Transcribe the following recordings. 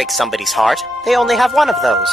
break somebody's heart. They only have one of those.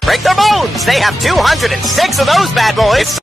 Break their bones! They have 206 of those bad boys!